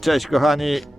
Cześć kochani,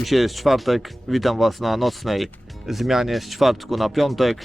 dzisiaj jest czwartek, witam Was na nocnej zmianie z czwartku na piątek.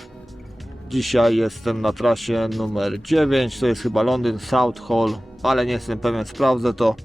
Dzisiaj jestem na trasie numer 9, to jest chyba Londyn South Hall, ale nie jestem pewien, sprawdzę to.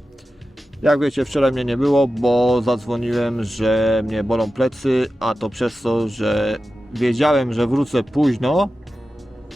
Jak wiecie, wczoraj mnie nie było, bo zadzwoniłem, że mnie bolą plecy, a to przez to, że wiedziałem, że wrócę późno,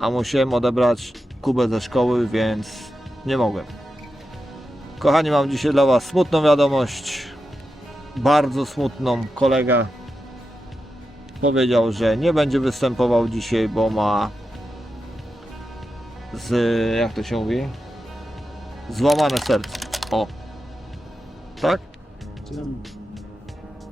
a musiałem odebrać Kubę ze szkoły, więc nie mogłem. Kochani, mam dzisiaj dla Was smutną wiadomość. Bardzo smutną. Kolega powiedział, że nie będzie występował dzisiaj, bo ma z. jak to się mówi? Złamane serce. O. Tak?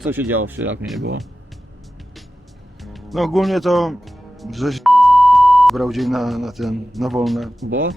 Co się działo wczoraj, jak mnie nie było? No ogólnie to, że się brał dzień na, na ten, na wolne, Bo?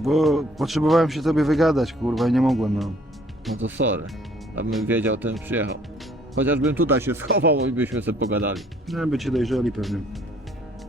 bo potrzebowałem się tobie wygadać, kurwa, i nie mogłem, no. No to sorry. Abym wiedział, ten przyjechał. Chociażbym tutaj się schował i byśmy sobie pogadali. Nie, by cię dojrzeli pewnie.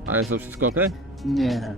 A jest to wszystko ok? Nie.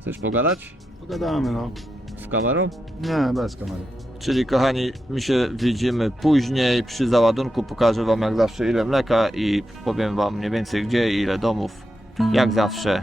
Chcesz pogadać? Pogadamy, no. Z kamerą? Nie, bez kamery. Czyli kochani, my się widzimy później przy załadunku. Pokażę Wam jak zawsze ile mleka i powiem Wam mniej więcej gdzie i ile domów. Jak zawsze,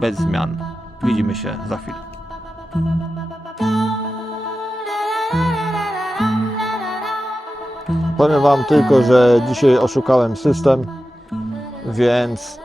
bez zmian. Widzimy się za chwilę. Powiem Wam tylko, że dzisiaj oszukałem system, więc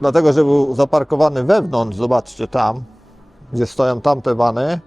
dlatego, że był zaparkowany wewnątrz, zobaczcie tam, gdzie stoją tamte wany,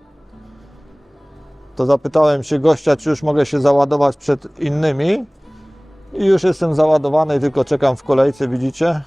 to zapytałem się gościa, czy już mogę się załadować przed innymi. I już jestem załadowany, tylko czekam w kolejce, widzicie?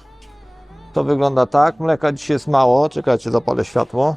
To wygląda tak. Mleka dzisiaj jest mało. Czekajcie, zapalę światło.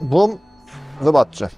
Bum. Zobaczcie.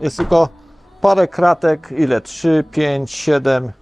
Jest tylko parę kratek. Ile? 3, 5, 7,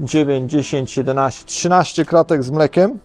9, 10, 11, 13 kratek z mlekiem.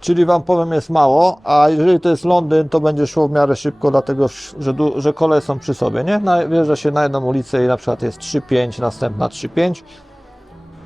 Czyli Wam powiem jest mało, a jeżeli to jest Londyn, to będzie szło w miarę szybko, dlatego że, że kole są przy sobie, nie? Wjeżdża się na jedną ulicę i na przykład jest 3-5, następna 3-5.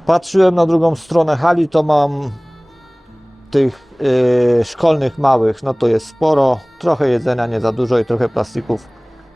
Patrzyłem na drugą stronę hali, to mam tych yy, szkolnych małych, no to jest sporo, trochę jedzenia, nie za dużo i trochę plastików,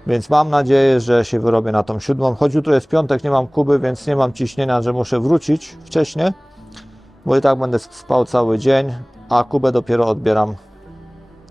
więc mam nadzieję, że się wyrobię na tą siódmą. Choć jutro jest piątek, nie mam Kuby, więc nie mam ciśnienia, że muszę wrócić wcześniej, bo i tak będę spał cały dzień, a Kubę dopiero odbieram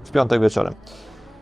w piątek wieczorem.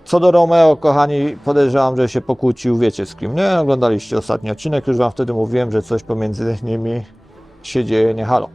Co do Romeo, kochani, podejrzewam, że się pokłócił, wiecie z kim, nie? Oglądaliście ostatni odcinek, już Wam wtedy mówiłem, że coś pomiędzy nimi się dzieje, nie halo.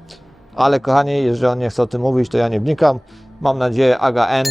Ale kochani, jeżeli on nie chce o tym mówić, to ja nie wnikam. Mam nadzieję, Aga N,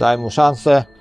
daj mu szansę.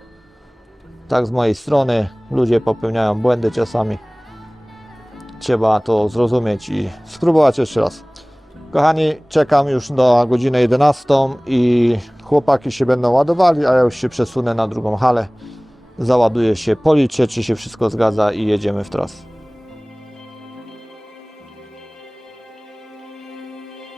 Tak z mojej strony, ludzie popełniają błędy czasami. Trzeba to zrozumieć i spróbować jeszcze raz. Kochani, czekam już do godziny 11 i chłopaki się będą ładowali, a ja już się przesunę na drugą halę. Załaduję się, policzę, czy się wszystko zgadza i jedziemy w trasę.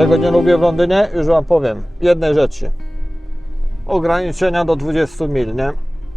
Czego nie lubię w Londynie? Już Wam powiem. Jednej rzeczy. Ograniczenia do 20 mil, nie?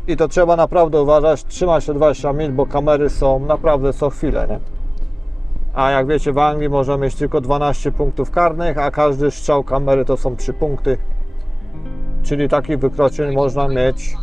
I to trzeba naprawdę uważać. Trzyma się 20 mil, bo kamery są naprawdę co chwilę, nie? A jak wiecie, w Anglii można mieć tylko 12 punktów karnych, a każdy strzał kamery to są 3 punkty. Czyli takich wykroczeń można mieć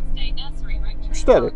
4.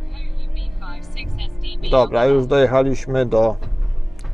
Dobra, już dojechaliśmy do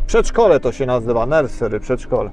przedszkole to się nazywa, nursery, przedszkole.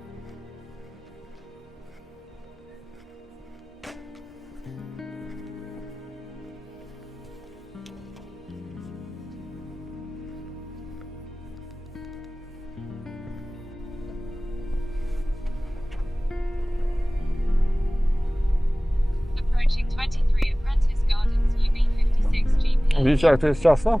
Widzicie jak to jest ciasno?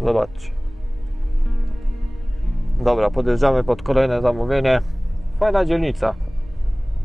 Zobaczcie. Dobra, podjeżdżamy pod kolejne zamówienie. Fajna dzielnica.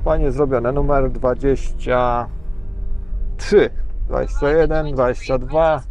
Fajnie zrobione. Numer 23, 21, 22.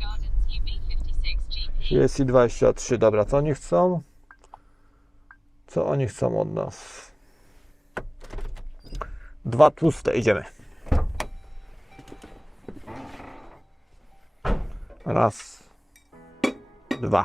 Jest i 23. Dobra, co oni chcą? Co oni chcą od nas? Dwa tłuste, idziemy. Raz, dwa.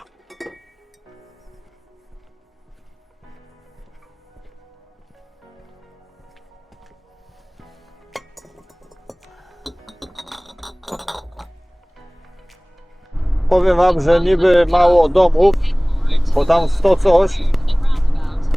Powiem wam, że niby mało domów, bo tam 100 coś,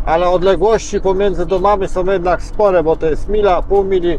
ale odległości pomiędzy domami są jednak spore, bo to jest mila, pół mili,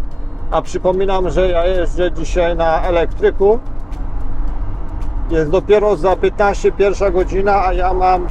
a przypominam, że ja jeżdżę dzisiaj na elektryku. Jest dopiero za 15 pierwsza godzina, a ja mam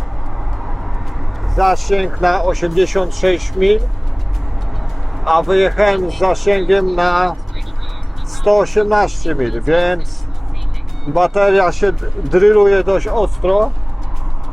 zasięg na 86 mil, a wyjechałem z zasięgiem na 118 mil, więc bateria się d- drilluje dość ostro.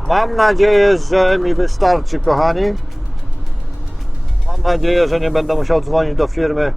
Mam nadzieję, że mi wystarczy, kochani. Mam nadzieję, że nie będę musiał dzwonić do firmy,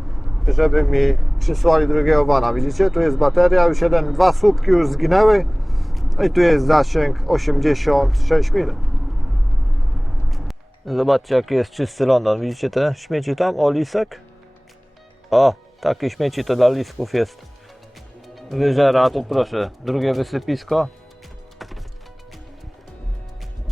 żeby mi przysłali drugiego wana. Widzicie, tu jest bateria, już jeden, dwa słupki już zginęły i tu jest zasięg 86 mil. Zobaczcie, jaki jest czysty London. Widzicie te śmieci tam? O, lisek? O, takie śmieci to dla lisków jest. Wyżera, tu proszę, drugie wysypisko.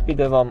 Idę wam,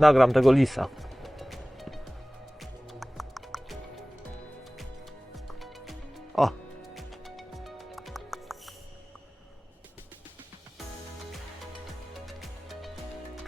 nagram tego lisa.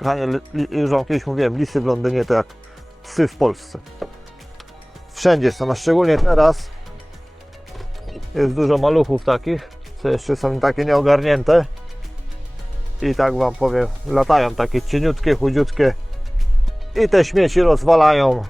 Kochanie, już wam kiedyś mówiłem, lisy w Londynie to jak psy w Polsce. Wszędzie są, a szczególnie teraz jest dużo maluchów takich, co jeszcze są takie nieogarnięte. I tak wam powiem, latają takie cieniutkie, chudziutkie i te śmieci rozwalają,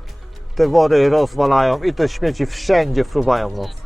te wory rozwalają i te śmieci wszędzie fruwają. No.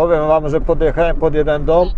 Powiem wam, że podjechałem pod jeden dom,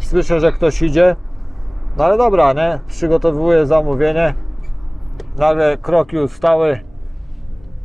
słyszę, że ktoś idzie, no ale dobra, nie? Przygotowuję zamówienie. Nagle kroki ustały.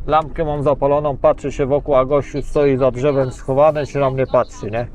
Lampkę mam zapaloną, patrzę się wokół, a gościu stoi za drzewem schowany, się na mnie patrzy, nie?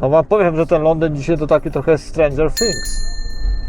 No wam powiem, że ten Londyn dzisiaj to taki trochę Stranger Things.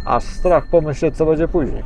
Aż strach pomyśleć, co będzie później.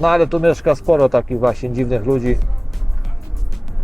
No ale tu mieszka sporo takich właśnie dziwnych ludzi.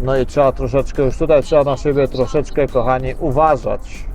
No i trzeba troszeczkę, już tutaj trzeba na siebie troszeczkę, kochani, uważać.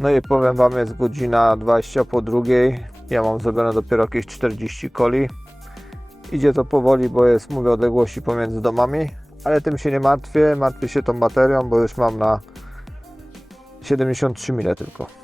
No i powiem Wam, jest godzina 20 po drugiej. Ja mam zrobione dopiero jakieś 40 coli. Idzie to powoli, bo jest, mówię, odległości pomiędzy domami, ale tym się nie martwię. Martwię się tą baterią, bo już mam na 73 mile tylko.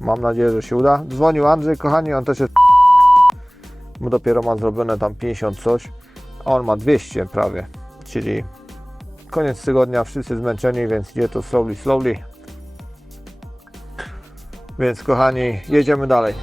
Mam nadzieję, że się uda. Dzwonił Andrzej, kochani, on też jest bo dopiero ma zrobione tam 50 coś, a on ma 200 prawie, czyli koniec tygodnia, wszyscy zmęczeni, więc idzie to slowly, slowly. Więc kochani, jedziemy dalej.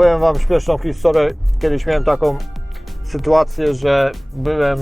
Opowiem Wam śmieszną historię. Kiedyś miałem taką sytuację, że byłem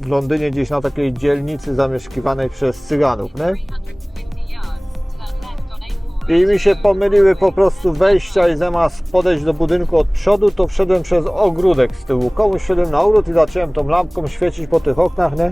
w Londynie gdzieś na takiej dzielnicy zamieszkiwanej przez Cyganów, nie? I mi się pomyliły po prostu wejścia i zamiast podejść do budynku od przodu, to wszedłem przez ogródek z tyłu. Komuś wszedłem na ogród i zacząłem tą lampką świecić po tych oknach, nie?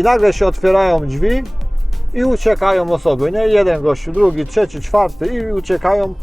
I nagle się otwierają drzwi i uciekają osoby, nie? Jeden gościu, drugi, trzeci, czwarty i uciekają.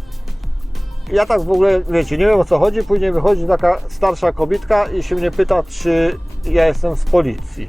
Ja tak w ogóle, wiecie, nie wiem o co chodzi, później wychodzi taka starsza kobitka i się mnie pyta, czy ja jestem z policji.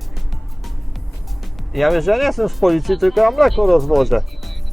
Ja mówię, że ja nie jestem z policji, tylko ja mleko rozwożę.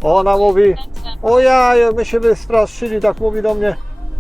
Ona mówi, o ja, my się wystraszyli, tak mówi do mnie,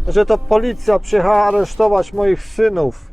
że to policja przyjechała aresztować moich synów.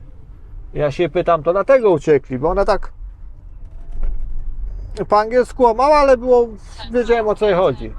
Ja się pytam, to dlatego uciekli, bo ona tak po angielsku łamała, ale było, wiedziałem o co jej chodzi.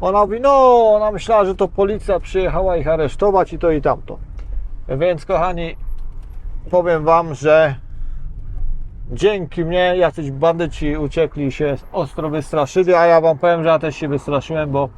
Ona mówi, no, ona myślała, że to policja przyjechała ich aresztować i to i tamto. Więc kochani, powiem wam, że dzięki mnie jacyś bandyci uciekli się ostro wystraszyli, a ja wam powiem, że ja też się wystraszyłem, bo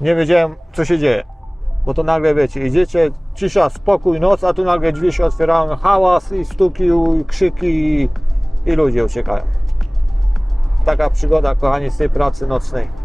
nie wiedziałem co się dzieje. Bo to nagle wiecie, idziecie, cisza, spokój, noc, a tu nagle drzwi się otwierają, hałas i stuki, i krzyki i, i ludzie uciekają. Taka przygoda, kochani, z tej pracy nocnej.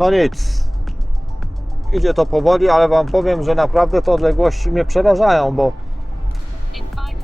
No nic. Idzie to powoli, ale wam powiem, że naprawdę te odległości mnie przerażają, bo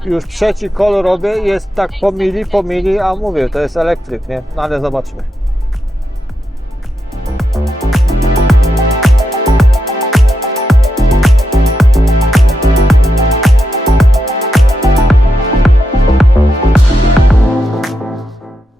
już trzeci kol robię jest tak po mili, po mili, a mówię, to jest elektryk, nie? No ale zobaczmy.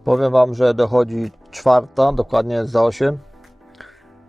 Powiem Wam, że dochodzi czwarta, dokładnie za 8.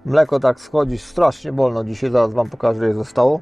Mleko tak schodzi strasznie wolno dzisiaj, zaraz Wam pokażę ile zostało.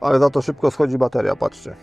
Ale za to szybko schodzi bateria, patrzcie.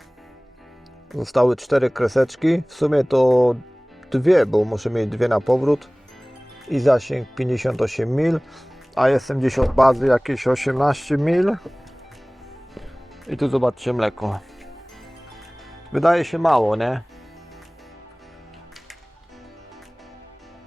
Zostały cztery kreseczki, w sumie to dwie, bo muszę mieć dwie na powrót. I zasięg 58 mil, a jestem gdzieś od bazy jakieś 18 mil. I tu zobaczcie mleko. Wydaje się mało, nie?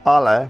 ale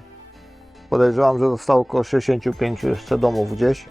podejrzewam, że zostało około 65 jeszcze domów gdzieś.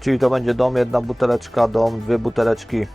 Czyli to będzie dom, jedna buteleczka, dom, dwie buteleczki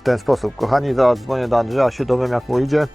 w ten sposób. Kochani, zaraz dzwonię do Andrzeja, się dowiem jak mu idzie.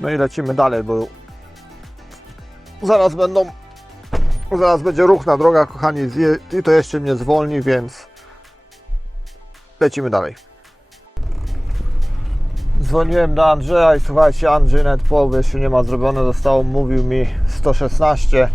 No i lecimy dalej, bo zaraz będą, zaraz będzie ruch na drogach, kochani, i to jeszcze mnie zwolni, więc lecimy dalej. Dzwoniłem do Andrzeja i słuchajcie, Andrzej nawet połowy jeszcze nie ma zrobione, zostało, mówił mi 116,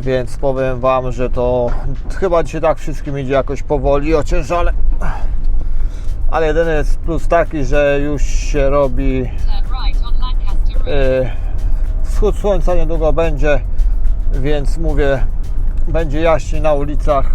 więc powiem Wam, że to chyba dzisiaj tak wszystkim idzie jakoś powoli, ociężale. Ale jedyny jest plus taki, że już się robi e, wschód słońca niedługo będzie, więc mówię, będzie jaśniej na ulicach,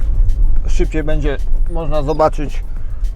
szybciej będzie można zobaczyć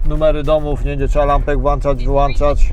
numery domów, nie będzie trzeba lampek włączać, wyłączać.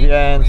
Więc.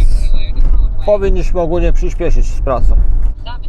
Powinniśmy ogólnie przyspieszyć z pracą.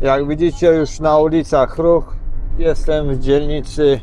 Jak widzicie już na ulicach ruch, jestem w dzielnicy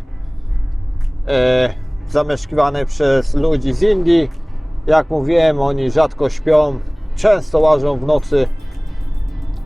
e, zamieszkiwanej przez ludzi z Indii. Jak mówiłem, oni rzadko śpią, często łażą w nocy.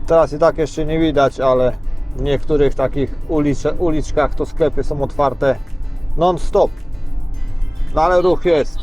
Teraz i tak jeszcze nie widać, ale w niektórych takich ulic, uliczkach to sklepy są otwarte non-stop. No ale ruch jest.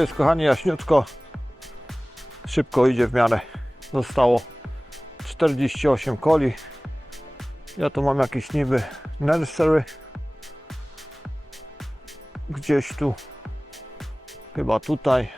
Jest kochani jaśniutko. Szybko idzie w miarę. Zostało 48 koli. Ja tu mam jakiś niby nursery. Gdzieś tu. Chyba tutaj.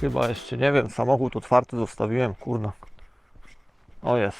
Chyba jeszcze nie wiem. Samochód otwarty zostawiłem. Kurna. O jest.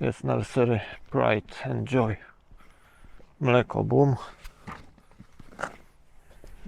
Jest nursery Pride and Joy. Mleko boom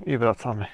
i wracamy.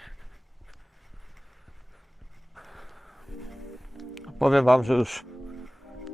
Powiem Wam, że już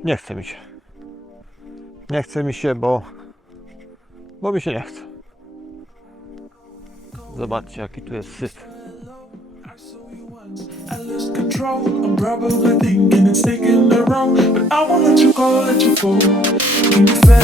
nie chce mi się. Nie chce mi się, bo, bo mi się nie chce. Zobaczcie, jaki tu jest syf.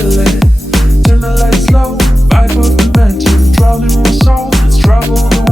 It's? Turn the lights low. Vibe of the drowning my soul. Travel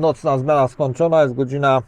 nocna zmiana skończona, jest godzina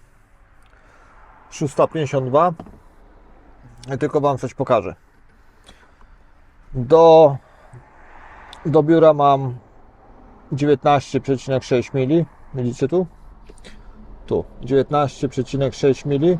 6.52. I tylko Wam coś pokażę. Do, do biura mam 19,6 mili. Widzicie tu? tu 19,6 mili,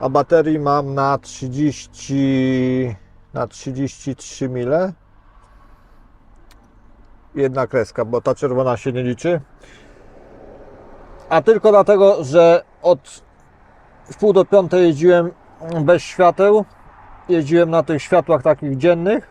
a baterii mam na 30 na 33 mile. Jedna kreska, bo ta czerwona się nie liczy. A tylko dlatego, że od w pół do piątej jeździłem bez świateł. Jeździłem na tych światłach takich dziennych.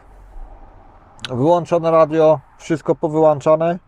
Wyłączone radio, wszystko powyłączane.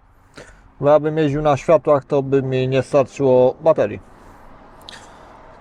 Bo jakbym jeździł na światłach, to by mi nie starczyło baterii.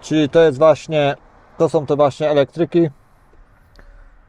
Czyli to jest właśnie, to są te właśnie elektryki,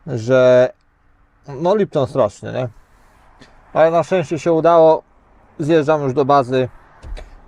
że no lipną strasznie, nie? Ale na szczęście się udało. Zjeżdżam już do bazy.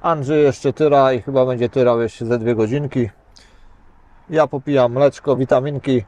Andrzej jeszcze tyra i chyba będzie tyrał jeszcze ze dwie godzinki. Ja popijam mleczko, witaminki.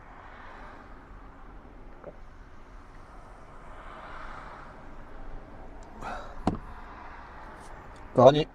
Kochani,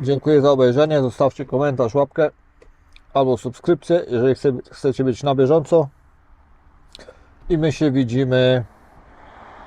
dziękuję za obejrzenie. Zostawcie komentarz, łapkę albo subskrypcję, jeżeli chce, chcecie być na bieżąco. I my się widzimy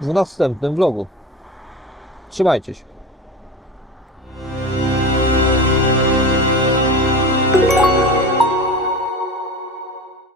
w następnym vlogu. Trzymajcie się.